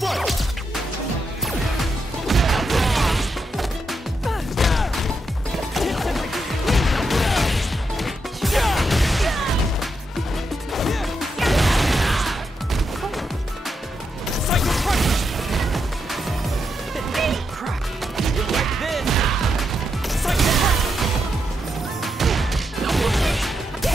Psycho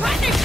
Waiting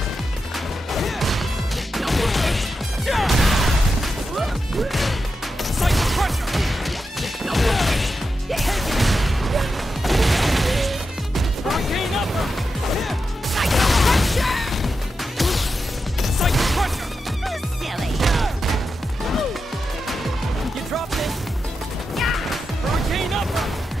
Hurricane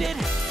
It!